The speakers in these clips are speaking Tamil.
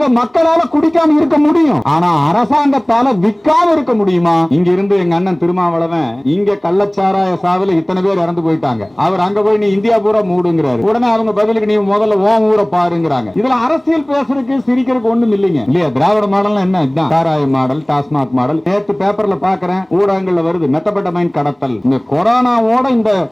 மக்களால குடிக்காம இருக்க முடியும். ஆனா அரசாங்கத்தால விக்காம இருக்க முடியுமா? இங்க இருந்து எங்க அண்ணன் திருமாவளவன் இங்க கள்ளச்சாராய சாவில இத்தனை பேர் இறந்து போயிட்டாங்க. அவர் அங்க போய் நீ இந்தியா பூரா மூடுங்கிறாரு. உடனே அவங்க பதிலுக்கு நீ முதல்ல ஓம் ஊரை பாருங்கிறாங்க. இதுல அரசியல் பேசுறதுக்கு சிரிக்கிறதுக்கு ஒண்ணும் இல்லைங்க. இல்லையா? திராவிட மாடல் என்ன? இதுதான். சாராய மாடல் டாஸ்மாக் மாடல். நேத்து பேப்பர்ல பாக்குறேன். ஊடகங்கள்ல வருது. மெத்தப்பட்ட மைன் கடத்தல். இந்த கொரோனாவோட இந்த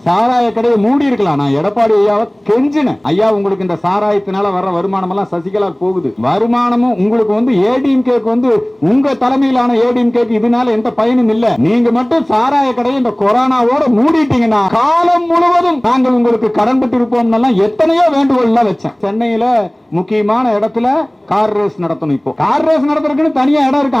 சாராய கடையை மூடி இருக்கலாம். நான் எடப்பாடி ஐயாவை கெஞ்சினேன். ஐயா உங்களுக்கு இந்த சாராயத்தினால வர்ற வருமானம் எல்லாம் சசிகலா போகுது. வருமானமும் உங்களுக்கு வந்து ஏடிஎம் கேக்கு வந்து உங்க தலைமையிலான ஏடிஎம் கேக்கு இதனால எந்த பயனும் இல்ல. நீங்க மட்டும் சாராய கடையை இந்த கொரோனாவோட மூடிட்டீங்கன்னா காலம் முழுவதும் நாங்கள் உங்களுக்கு கடன் பெற்றிருப்போம் எல்லாம் எத்தனையோ வேண்டுகோள் எல்லாம் வச்சேன். சென்னையில முக்கியமான இடத்துல கார் ரேஸ் நடத்தணும் இப்போ. கார் ரேஸ் நடத்துறதுக்குன்னு தனியா இடம் இருக்கு.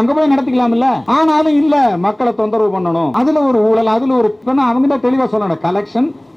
அங்க போய் நடத்திக்கலாம்ல ஆனாலும் இல்ல மக்களை தொந்தரவு பண்ணணும். அதுல ஒரு ஊழல் அதுல ஒரு அவங்க தான் தெளிவா சொல்லணும். Collection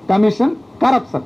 commission corruption.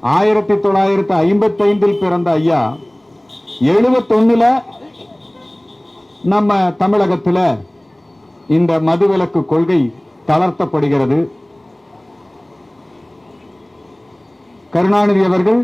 ஆயிரத்தி தொள்ளாயிரத்தி ஐம்பத்தி ஐந்தில் பிறந்த ஐயா எழுபத்தொன்னுல நம்ம தமிழகத்தில் இந்த மதுவிலக்கு கொள்கை தளர்த்தப்படுகிறது. கருணாநிதி அவர்கள்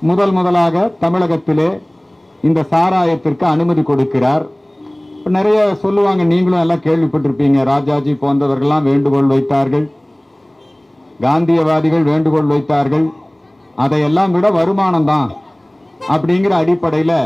முதல் முதலாக தமிழகத்திலே இந்த சாராயத்திற்கு அனுமதி கொடுக்கிறார். இப்போ நிறைய சொல்லுவாங்க நீங்களும் எல்லாம் கேள்விப்பட்டிருப்பீங்க. ராஜாஜி போன்றவர்கள்லாம் வேண்டுகோள் வைத்தார்கள். காந்தியவாதிகள் வேண்டுகோள் வைத்தார்கள். அதையெல்லாம் விட வருமானம் தான் அப்படிங்கிற அடிப்படையில்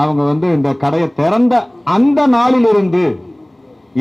அவங்க வந்து இந்த கடையை திறந்த அந்த நாளிலிருந்து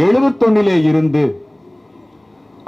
எழுபத்தொன்னிலே இருந்து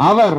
அவர்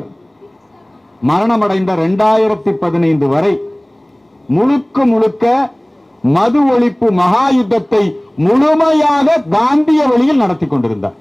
மரணமடைந்த ரெண்டாயிரத்தி பதினைந்து வரை முழுக்க முழுக்க மது ஒழிப்பு மகா யுத்தத்தை முழுமையாக காந்திய வழியில் நடத்தி கொண்டிருந்தார்.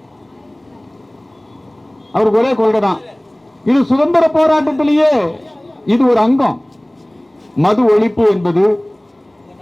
அவருக்கு ஒரே கொள்கை தான். இது சுதந்திர போராட்டத்திலேயே இது ஒரு அங்கம். மது ஒழிப்பு என்பது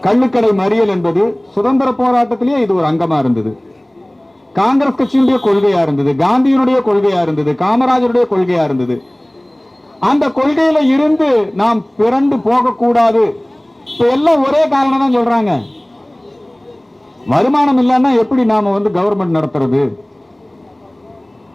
கள்ளுக்கடை மறியல் என்பது சுதந்திர போராட்டத்திலேயே இது ஒரு அங்கமா இருந்தது. காங்கிரஸ் கட்சியினுடைய கொள்கையா இருந்தது காந்தியினுடைய கொள்கையா இருந்தது காமராஜருடைய கொள்கையா இருந்தது. அந்த கொள்கையில இருந்து நாம் பிறண்டு போகக்கூடாது. இப்ப எல்லாம் ஒரே காரணம் தான் சொல்றாங்க. வருமானம் இல்லைன்னா எப்படி நாம வந்து கவர்மெண்ட் நடத்துறது?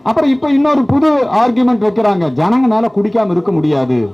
அப்புறம் இப்ப இன்னொரு புது ஆர்குமெண்ட் வைக்கிறாங்க. ஜனங்கனால குடிக்காம இருக்க முடியாது.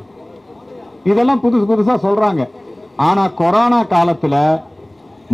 இதெல்லாம் புதுசு புதுசா சொல்றாங்க. ஆனா கொரோனா காலத்துல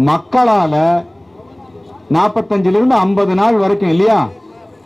மக்களால நாற்பத்தஞ்சுல இருந்து ஐம்பது நாள் வரைக்கும் இல்லையா?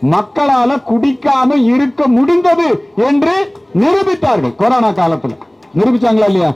மக்களால குடிக்காம இருக்க முடிந்தது என்று நிரூபித்தார்கள் கொரோனா காலத்துல. நிரூபிச்சாங்களா இல்லையா?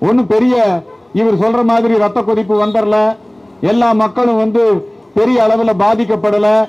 ஒண்ணு பெரிய இவர் சொல்ற மாதிரி ரத்த கொதிப்பு வந்துடல எல்லா மக்களும் வந்து பெரிய அளவில் பாதிக்கப்படலை.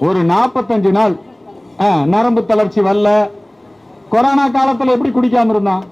ஒரு நாற்பத்தஞ்சு நாள் ஆ, நரம்பு தளர்ச்சி வரல. கொரோனா காலத்தில் எப்படி குடிக்காம இருந்தான்?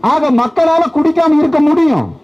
ஆக மக்களால குடிக்காம இருக்க முடியும்.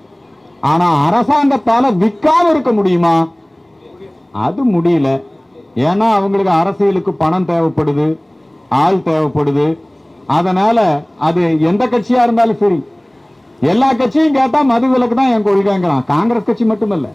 ஆனா அரசாங்கத்தால விற்காம இருக்க முடியுமா? அது முடியல. ஏன்னா அவங்களுக்கு அரசியலுக்கு பணம் தேவைப்படுது ஆள் தேவைப்படுது. அதனால அது எந்த கட்சியா இருந்தாலும் சரி எல்லா கட்சியும் கேட்டா மது விலக்கு தான் என் கொள்கைங்கிறான் காங்கிரஸ் கட்சி மட்டுமல்ல.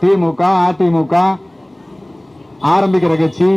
திமுக அதிமுக ஆரம்பிக்கிற கட்சி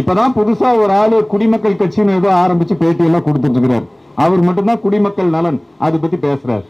இப்பதான் புதுசா ஒரு ஆளு குடிமக்கள் கட்சின்னு ஏதோ ஆரம்பிச்சு பேட்டி எல்லாம் கொடுத்துட்டு இருக்கிறார் அவர் மட்டும்தான் குடிமக்கள் நலன் அதை பத்தி பேசுறாரு.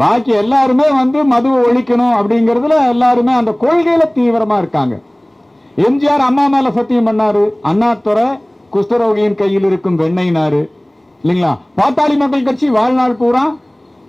பாக்கி எல்லாருமே வந்து மதுவை ஒழிக்கணும் அப்படிங்கறதுல எல்லாருமே அந்த கொள்கையில தீவிரமா இருக்காங்க. எம்ஜிஆர் அம்மா மேல சத்தியம் பண்ணாரு. அண்ணாத்துறை குஷ்டரோகியின் கையில் இருக்கும் வெண்ணையினாரு இல்லைங்களா? பாத்தாளி மக்கள் கட்சி வாழ்நாள் பூரா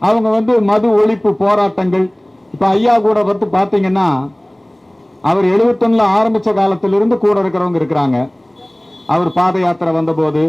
அவங்க வந்து மது ஒழிப்பு போராட்டங்கள். இப்போ ஐயா கூட வந்து பார்த்தீங்கன்னா அவர் 71 ஆரம்பிச்ச காலத்திலிருந்து கூட இருக்கிறவங்க இருக்கிறாங்க. அவர் பாத யாத்திரை வந்தபோது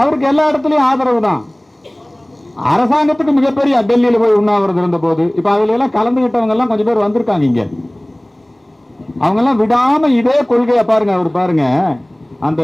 அவருக்கு எல்லா இடத்துலையும் ஆதரவு தான். அரசாங்கத்துக்கு மிகப்பெரிய டெல்லியில போய் உண்ணாவிரதம் இருந்த போது இப்ப அதுல எல்லாம் கலந்துகிட்டவங்க எல்லாம் கொஞ்சம் பேர் வந்திருக்காங்க இங்கே. அவங்கெல்லாம் விடாமல் விடாம இதே கொள்கையை பாருங்க அவர் பாருங்க. அந்த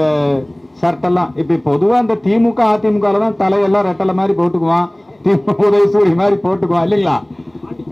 ஷர்ட்டெல்லாம் இப்போ பொதுவாக அந்த திமுக அதிமுகவில் தான் தலையெல்லாம் ரெட்டலை மாதிரி போட்டுக்குவான். உதவி உதயசூரி மாதிரி போட்டுக்குவோம் இல்லைங்களா?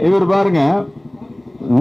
இவர் பாருங்க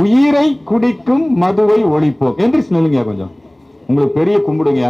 உயிரை குடிக்கும் மதுவை ஒழிப்போம். எந்திரிச்சு நில்லுங்க கொஞ்சம். உங்களுக்கு பெரிய கும்பிடுங்க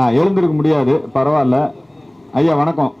ஆ, எழுந்திருக்க முடியாது பரவாயில்ல. ஐயா வணக்கம்.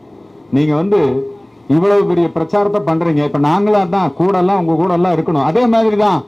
நீங்க வந்து இவ்வளவு பெரிய பிரச்சாரத்தை பண்றீங்க. இப்ப நாங்களா தான் கூட எல்லாம் உங்க கூட எல்லாம் இருக்கணும். அதே மாதிரி தான்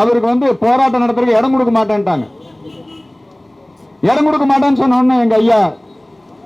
அவருக்கு வந்து போராட்டம் நடத்துறதுக்கு இடம் கொடுக்க மாட்டேன்ட்டாங்க. இடம் கொடுக்க மாட்டேன்னு சொன்ன உடனே எங்க ஐயா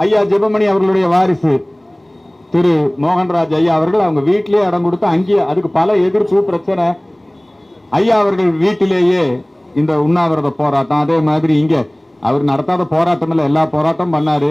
ஐயா ஜெபமணி அவர்களுடைய வாரிசு திரு மோகன்ராஜ் ஐயா அவர்கள் அவங்க வீட்டிலேயே இடம் கொடுத்து அங்கேயே அதுக்கு பல எதிர்ப்பு பிரச்சனை. ஐயா அவர்கள் வீட்டிலேயே இந்த உண்ணாவிரத போராட்டம் அதே மாதிரி இங்கே அவர் நடத்தாத போராட்டம் இல்லை எல்லா போராட்டம் பண்ணாரு.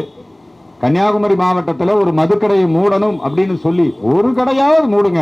கன்னியாகுமரி மாவட்டத்துல ஒரு மதுக்கடையை மூடணும் அப்படின்னு சொல்லி ஒரு கடையாவது மூடுங்க.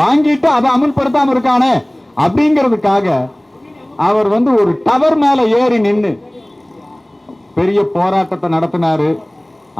வாங்கிட்டு அதை அமுல்படுத்தாம இருக்கானே அப்படிங்கிறதுக்காக அவர் வந்து ஒரு டவர் மேல ஏறி நின்னு பெரிய போராட்டத்தை நடத்தினாரு.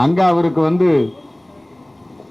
அங்க அவருக்கு வந்து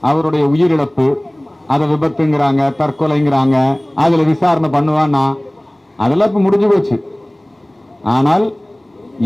அவருடைய உயிரிழப்பு அதை விபத்துங்கிறாங்க தற்கொலைங்கிறாங்க அதுல விசாரணை பண்ணுவான்னா அதெல்லாம் இப்ப முடிஞ்சு போச்சு. ஆனால்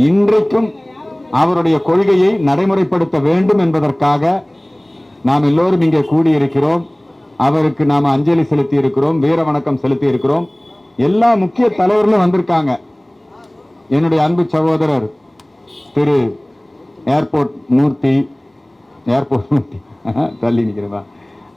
இன்றைக்கும் அவருடைய கொள்கையை நடைமுறைப்படுத்த வேண்டும் என்பதற்காக நாம் எல்லோரும் இங்கே கூடியிருக்கிறோம். அவருக்கு நாம் அஞ்சலி செலுத்தி இருக்கிறோம் வீர வணக்கம் செலுத்தி இருக்கிறோம் எல்லா முக்கிய தலைவர்களும் வந்திருக்காங்க. என்னுடைய அன்பு சகோதரர் திரு ஏர்போர்ட் மூர்த்தி ஏர்போர்ட் மூர்த்தி. தள்ளி நிக்கிறவா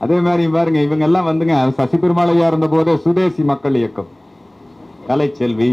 அதே மாதிரி பாருங்க இவங்க எல்லாம் வந்துங்க சசி பெருமாளையா இருந்த போதே சுதேசி மக்கள் இயக்கம். கலைச்செல்வி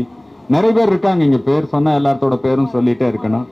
நிறைய பேர் இருக்காங்க இங்க பேர் சொன்னா எல்லாத்தோட பேரும் சொல்லிட்டே இருக்கணும்.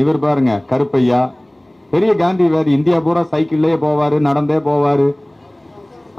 இவர் பாருங்க கருப்பையா பெரிய காந்திவாதி இந்தியா பூரா சைக்கிள்லயே போவாரு நடந்தே போவாரு.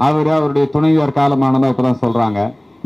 அவரு அவருடைய துணைவியார் காலமானதா இப்பதான் சொல்றாங்க.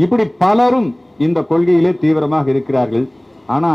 இப்படி பலரும் இந்த கொள்கையிலே தீவிரமாக இருக்கிறார்கள். ஆனா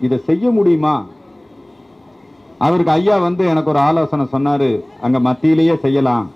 இதை செய்ய முடியுமா? அவருக்கு ஐயா வந்து எனக்கு ஒரு ஆலோசனை சொன்னாரு. அங்க மத்தியிலேயே செய்யலாம்.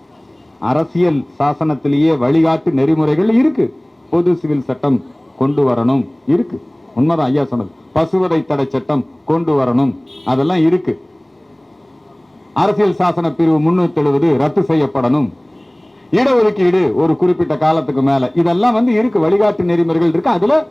அரசியல் சாசனத்திலேயே வழிகாட்டு நெறிமுறைகள் இருக்கு. பொது சிவில் சட்டம் கொண்டு வரணும் இருக்கு. உண்மைதான் ஐயா சொன்னது. பசுவதை தடை சட்டம் கொண்டு வரணும். அதெல்லாம் இருக்கு. அரசியல் சாசன பிரிவு முன்னூத்தி எழுபது ரத்து செய்யப்படணும். இடஒதுக்கீடு ஒரு குறிப்பிட்ட காலத்துக்கு மேல. இதெல்லாம் வந்து இருக்கு. வழிகாட்டு நெறிமுறைகள் இருக்கு. அதுல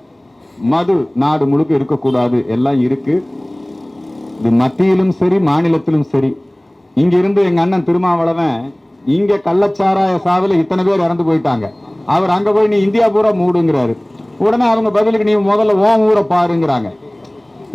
மது நாடு முழுக்க இருக்கக்கூடாது. எல்லாம் இருக்கு. இது மத்தியிலும் சரி மாநிலத்திலும் சரி. இங்க இருந்து எங்க அண்ணன் திருமாவளவன் இங்க கள்ளச்சாராய சாவில இத்தனை பேர் இறந்து போயிட்டாங்க. அவர் அங்க போய் நீ இந்தியா பூரா மூடுங்கிறாரு. உடனே அவங்க பதிலுக்கு நீ முதல்ல ஓம் ஊரை பாருங்கிறாங்க.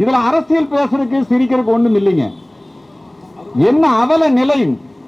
இதுல அரசியல் பேசுறதுக்கு சிரிக்கிறதுக்கு ஒண்ணும் இல்லைங்க. என்ன அவல நிலை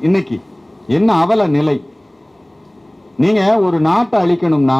இன்னைக்கு? என்ன அவல நிலை? நீங்க ஒரு நாட்டை அழிக்கணும்னா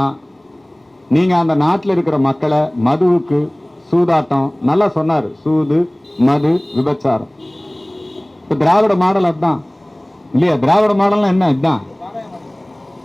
நீங்க அந்த நாட்டில் இருக்கிற மக்களை மதுவுக்கு சூதாட்டம் நல்லா சொன்னார் சூது மது விபச்சாரம். இப்ப திராவிட மாடல் அதுதான் இல்லையா? திராவிட மாடல்னா என்ன? இதுதான்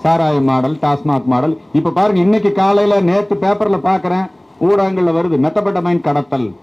சாராய மாடல் டாஸ்மாக் மாடல். இப்ப பாருங்க இன்னைக்கு காலையில நேத்து பேப்பர்ல பாக்குறேன் ஊடகங்கள்ல வருது மெத்தப்பட்டமைன் கடத்தல்.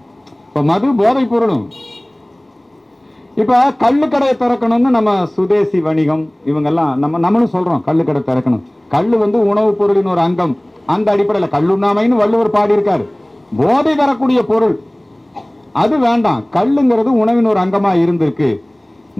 இப்ப மது போதை பொருளும். இப்ப கடையை திறக்கணும்னு நம்ம சுதேசி வணிகம் இவங்கெல்லாம் நம்ம நம்மளும் சொல்றோம் கடை திறக்கணும். கல் வந்து உணவுப் பொருளின் ஒரு அங்கம். அந்த அடிப்படையில் கல்லுண்ணாமைன்னு வள்ளுவர் பாடியிருக்காரு. போதை தரக்கூடிய பொருள். அது வேண்டாம் கல்லுங்கிறது உணவின் ஒரு அங்கமா இருந்திருக்கு.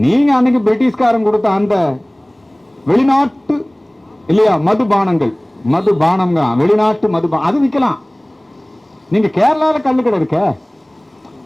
நீங்க அன்னைக்கு பிரிட்டிஷ்காரன் கொடுத்த அந்த வெளிநாட்டு இல்லையா மதுபானங்கள். மதுபானம்ங்க வெளிநாட்டு மதுபானம் அது விற்கலாம். நீங்க கல்லு கிடை இருக்க.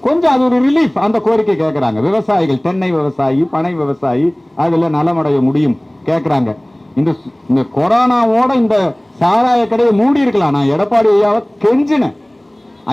கொஞ்சம் அது ஒரு ரிலீஃப் அந்த கோரிக்கை கேட்கறாங்க விவசாயிகள் தென்னை விவசாயி பனை விவசாயி அதில் நலமடைய முடியும் கேட்கறாங்க இந்த இந்த கொரோனாவோட இந்த சாராய கடையை மூடி இருக்கலாம் நான் எடப்பாடி ஐயாவை கெஞ்சினேன்.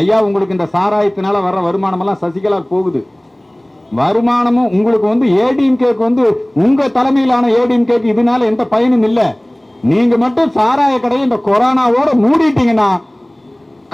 ஐயா உங்களுக்கு இந்த சாராயத்தினால வர்ற வருமானம் எல்லாம் சசிகலா போகுது. வருமானமும் உங்களுக்கு வந்து ஏடிஎம்கேக்கு வந்து உங்க தலைமையிலான ஏடிஎம்கேக்கு இதனால எந்த பயனும் இல்லை. நீங்க மட்டும் சாராய கடையை இந்த கொரோனாவோட மூடிட்டீங்கன்னா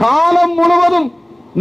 காலம் முழுவதும்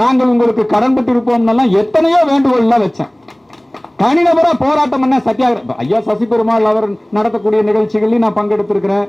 நாங்கள் உங்களுக்கு கடன்பட்டு இருப்போம்னெல்லாம் எத்தனையோ வேண்டுகோள் எல்லாம் வச்சேன். தனிநபரா போராட்டம் பண்ண சத்தியாகிரகம் ஐயா சசி பெருமாள் அவர் நடத்தக்கூடிய நிகழ்ச்சிகள்லையும் நான் பங்கெடுத்திருக்கிறேன்.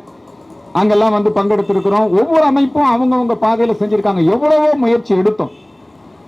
அங்கெல்லாம் வந்து பங்கெடுத்திருக்கிறோம். ஒவ்வொரு அமைப்பும் அவங்கவுங்க பாதையில் செஞ்சுருக்காங்க. எவ்வளவோ முயற்சி எடுத்தோம்.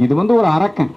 இது வந்து ஒரு அரக்கன்.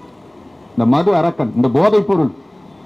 இந்த மது அரக்கன் இந்த போதைப் பொருள்.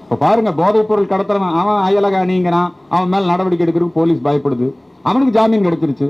இப்போ பாருங்க போதைப் பொருள் கடத்துறவன் அவன் அயலக அணிங்கிறான் அவன் மேல் நடவடிக்கை எடுக்கிறதுக்கு போலீஸ் பயப்படுது. அவனுக்கு ஜாமீன் கிடைச்சிருச்சு.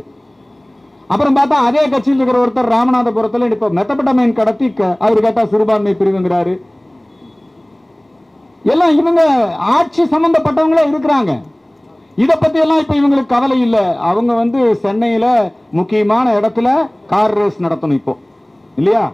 அப்புறம் பார்த்தா அதே கட்சியில் இருக்கிற ஒருத்தர் ராமநாதபுரத்துல மெத்தப்பட்ட மீன் கடத்தி அவர் கேட்டால் சிறுபான்மை பிரிவுங்கிறாரு. எல்லாம் இவங்க ஆட்சி சம்பந்தப்பட்டவங்களே இருக்கிறாங்க. இதை பத்தி எல்லாம் இப்ப இவங்களுக்கு கவலை இல்லை. அவங்க வந்து சென்னையில முக்கியமான இடத்துல கார் ரேஸ் நடத்தணும் இப்போ. இல்லையா?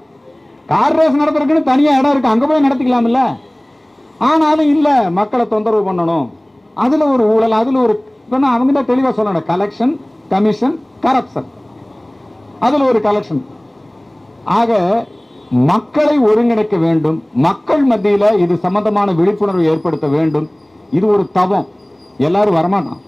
கார் ரேஸ் நடத்துறதுக்குன்னு தனியா இடம் இருக்கு. அங்க போய் நடத்திக்கலாம்ல. ஆனாலும் இல்ல மக்களை தொந்தரவு பண்ணணும். அதுல ஒரு ஊழல் அதுல ஒரு இப்ப நான் அவங்க தான் தெளிவா சொல்லணும். கலெக்ஷன் கமிஷன் கரப்ஷன் அதுல ஒரு கலெக்ஷன் ஆக மக்களை ஒருங்கிணைக்க வேண்டும். மக்கள் மத்தியில இது சம்பந்தமான விழிப்புணர்வு ஏற்படுத்த வேண்டும். இது ஒரு தவம். எல்லாரும் வரமாட்டான்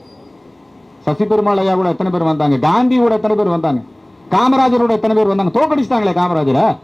சசி பெருமாள் ஐயா கூட எத்தனை பேர் வந்தாங்க? காந்தி கூட எத்தனை பேர் வந்தாங்க? காமராஜரோட எத்தனை பேர் வந்தாங்க? தோக்கடிச்சிட்டாங்களே காமராஜரை.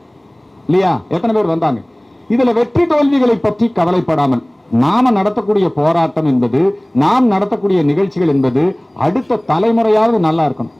இல்லையா? எத்தனை பேர் வந்தாங்க? இதுல வெற்றி தோல்விகளை பற்றி கவலைப்படாமல் நாம நடத்தக்கூடிய போராட்டம் என்பது நாம் நடத்தக்கூடிய நிகழ்ச்சிகள் என்பது அடுத்த தலைமுறையாவது நல்லா இருக்கணும்.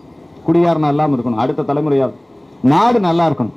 குடியாரணும் இல்லாமல் இருக்கணும். அடுத்த தலைமுறையாவது. நாடு நல்லா இருக்கணும்.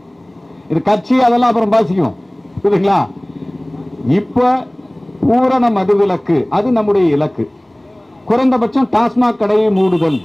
இது கட்சி அதெல்லாம் அப்புறம் பாசிக்கும் புரியுதுங்களா? இப்ப பூரண மதுவிலக்கு அது நம்முடைய இலக்கு. குறைந்தபட்சம் டாஸ்மாக் கடையை மூடுதல்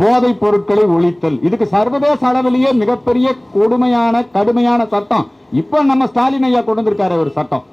போதைப் பொருட்களை ஒழித்தல். இதுக்கு சர்வதேச அளவிலேயே மிகப்பெரிய கொடுமையான கடுமையான சட்டம். இப்போ நம்ம ஸ்டாலின் ஐயா கொண்டு வந்திருக்காரு ஒரு சட்டம்.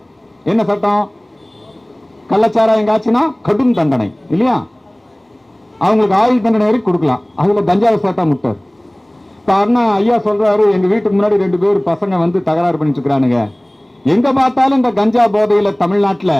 என்ன சட்டம்? கள்ளச்சாராயம் காய்ச்சினா கடும் தண்டனை இல்லையா? அவங்களுக்கு ஆயுள் தண்டனை வரைக்கும் கொடுக்கலாம். அதுல கஞ்சாவை சட்டம் முட்டார். இப்ப அண்ணா ஐயா சொல்றாரு எங்க வீட்டுக்கு முன்னாடி ரெண்டு பேர் பசங்க வந்து தகராறு பண்ணிட்டு இருக்கிறானுங்க. எங்க பார்த்தாலும் இந்த கஞ்சா போதையில தமிழ்நாட்டுல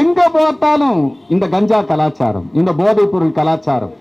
எங்க பார்த்தாலும் இந்த கஞ்சா கலாச்சாரம் இந்த போதைப் பொருள் கலாச்சாரம்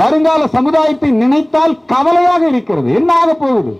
வருங்கால சமுதாயத்தை நினைத்தால் கவலையாக இருக்கிறது. என்ன ஆக போகுது?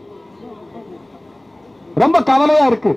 ரொம்ப கவலையா இருக்கு.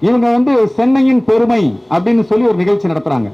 இவங்க வந்து சென்னையின் பெருமை அப்படின்னு சொல்லி ஒரு நிகழ்ச்சி நடத்துறாங்க.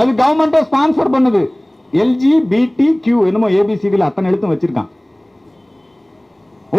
அது கவர்மெண்ட் ஸ்பான்சர் பண்ணுது. L G B T Q என்னமோ ஏபிசிடியில் அத்தனை எழுத்தும் வச்சிருக்கான்.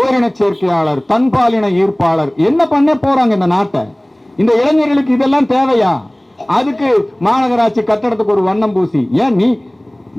ஓரின சேர்க்கையாளர் தன்பாலின ஈர்ப்பாளர் என்ன பண்ண போறாங்க இந்த நாட்டை? இந்த இளைஞர்களுக்கு இதெல்லாம் தேவையா? அதுக்கு மாநகராட்சி கட்டடத்துக்கு ஒரு வண்ணம் பூசி. ஏன் நீ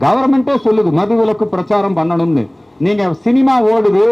கவர்மெண்டே சொல்லுது மது விலக்கு பிரச்சாரம் பண்ணணும்னு. நீங்க சினிமா ஓடுது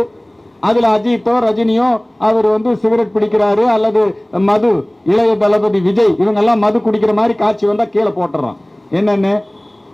அதுல அஜித்தோ ரஜினியோ அவர் வந்து சிகரெட் பிடிக்கிறாரு அல்லது மது இளைய தளபதி விஜய் இவங்க எல்லாம் மது குடிக்கிற மாதிரி காட்சி வந்தா கீழே போட்டுறான் என்னன்னு?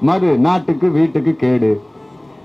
மது நாட்டுக்கு வீட்டுக்கு கேடு.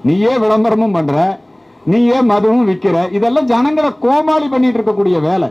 நீயே விளம்பரமும் பண்ற நீயே மதுவும் விற்கிற இதெல்லாம் ஜனங்களை கோமாளி பண்ணிட்டு இருக்கக்கூடிய வேலை.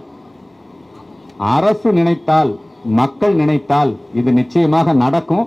அரசு நினைத்தால் மக்கள் நினைத்தால் இது நிச்சயமாக நடக்கும்.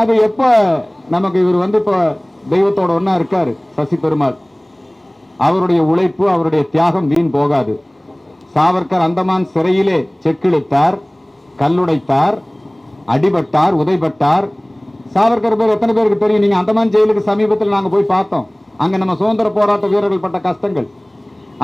அது எப்போ நமக்கு இவர் வந்து இப்போ தெய்வத்தோட ஒன்றா இருக்கார் சசி பெருமாள். அவருடைய உழைப்பு அவருடைய தியாகம் வீண் போகாது. சாவர்கர் அந்தமான் சிறையிலே செக்கிழுத்தார் கல்லுடைத்தார் அடிபட்டார் உதைபட்டார். சாவர்கர் பேர் எத்தனை பேருக்கு தெரியும்? நீங்கள் அந்தமான் ஜெயிலுக்கு சமீபத்தில் நாங்கள் போய் பார்த்தோம். அங்கே நம்ம சுதந்திர போராட்ட வீரர்கள் பட்ட கஷ்டங்கள்.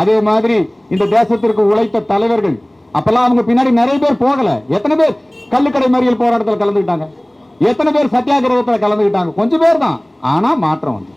அதே மாதிரி இந்த தேசத்திற்கு உழைத்த தலைவர்கள் அப்பெல்லாம் அவங்க பின்னாடி நிறைய பேர் போகல. எத்தனை பேர் கள்ளுக்கடை மறியல் போராட்டத்தில் கலந்துக்கிட்டாங்க எத்தனை பேர் சத்தியாகிரகத்தில் கலந்துக்கிட்டாங்க கொஞ்சம் பேர் தான். ஆனால் மாற்றம் வந்து.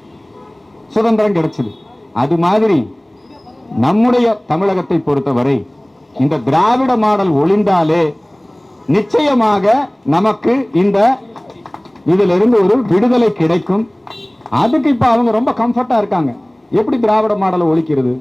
சுதந்திரம் கிடைச்சது. அது மாதிரி நம்முடைய தமிழகத்தை பொறுத்தவரை இந்த திராவிட மாடல் ஒளிந்தாலே நிச்சயமாக நமக்கு இந்த இதிலிருந்து ஒரு விடுதலை கிடைக்கும். அதுக்கு இப்போ அவங்க ரொம்ப கம்ஃபர்ட்டாக இருக்காங்க. எப்படி திராவிட மாடலை ஒழிக்கிறது?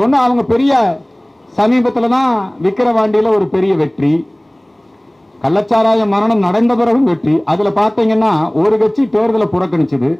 ஒன்று அவங்க பெரிய சமீபத்தில் தான் விக்கிரவாண்டியில் ஒரு பெரிய வெற்றி. கள்ளச்சாராய மரணம் நடந்த பிறகும் வெற்றி. அதில் பார்த்தீங்கன்னா ஒரு கட்சி தேர்தலை புறக்கணிச்சது.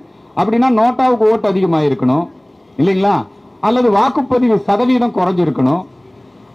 அப்படின்னா நோட்டாவுக்கு ஓட்டு அதிகமாக இருக்கணும் இல்லைங்களா? அல்லது வாக்குப்பதிவு சதவீதம் குறைஞ்சிருக்கணும்.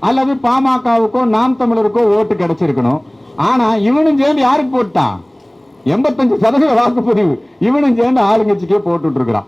அல்லது பாமகவுக்கோ நாம் தமிழருக்கோ ஓட்டு கிடைச்சிருக்கணும். ஆனால் இவனும் சேர்ந்து யாருக்கு போட்டான் எண்பத்தஞ்சு சதவீத வாக்குப்பதிவு. இவனும் சேர்ந்து ஆளுங்கட்சிக்கே போட்டுட்டு இருக்கிறான்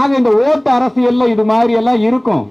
ஆக இந்த ஓட்டு அரசியலில் இது மாதிரி எல்லாம் இருக்கும்.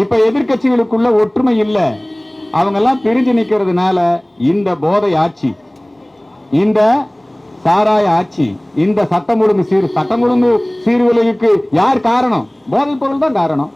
இப்ப எதிர்க்கட்சிகளுக்குள்ள ஒற்றுமை இல்லை. அவங்க எல்லாம் பிரிஞ்சு நிக்கிறதுனால இந்த போதை ஆட்சி இந்த சாராய ஆட்சி இந்த சட்டம் ஒழுங்கு சீர் சட்டம் ஒழுங்கு சீர்விலைக்கு யார் காரணம்? போதைப் பொருள் தான் காரணம்.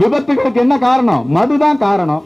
விபத்துகளுக்கு என்ன காரணம்? மதுதான் காரணம்.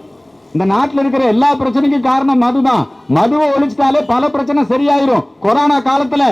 இந்த நாட்டில் இருக்கிற எல்லா பிரச்சனைக்கும் காரணம் மதுதான் மதுவை ஒழிச்சிட்டாலே பல பிரச்சனை சரியாயிரும். கொரோனா காலத்துல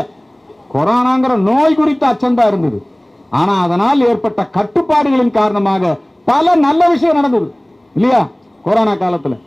கொரோனாங்கிற நோய் குறித்த அச்சம் தான் இருந்தது. ஆனா அதனால் ஏற்பட்ட கட்டுப்பாடுகளின் காரணமாக பல நல்ல விஷயம் நடந்தது. இல்லையா? கொரோனா காலத்தில்.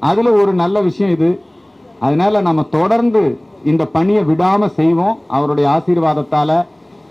அதில் ஒரு நல்ல விஷயம் இது. அதனால நம்ம தொடர்ந்து இந்த பணியை விடாமல் செய்வோம். அவருடைய ஆசீர்வாதத்தால்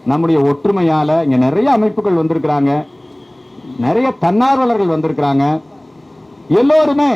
நம்முடைய ஒற்றுமையால் இங்கே நிறைய அமைப்புகள் வந்திருக்கிறாங்க. நிறைய தன்னார்வலர்கள் வந்திருக்கிறாங்க. எல்லோருமே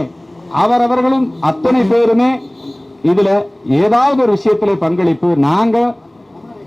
அவரவர்களும் அத்தனை பேருமே இதில் ஏதாவது ஒரு விஷயத்தில் பங்களிப்பு. நாங்கள்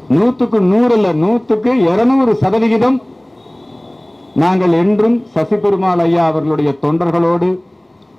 நூற்றுக்கு நூறு நூற்றுக்கு இரநூறு சதவிகிதம் நாங்கள் என்றும் சசி பெருமாள் ஐயா அவர்களுடைய தொண்டர்களோடு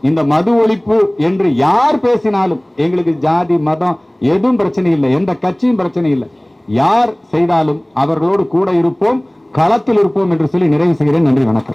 இந்த மது ஒழிப்பு என்று யார் பேசினாலும் எங்களுக்கு ஜாதி மதம் எதுவும் பிரச்சனை இல்லை. எந்த கட்சியும் பிரச்சனை இல்லை. யார் செய்தாலும் அவர்களோடு கூட இருப்போம் களத்தில் இருப்போம் என்று சொல்லி நிறைவு செய்கிறேன். நன்றி வணக்கம்.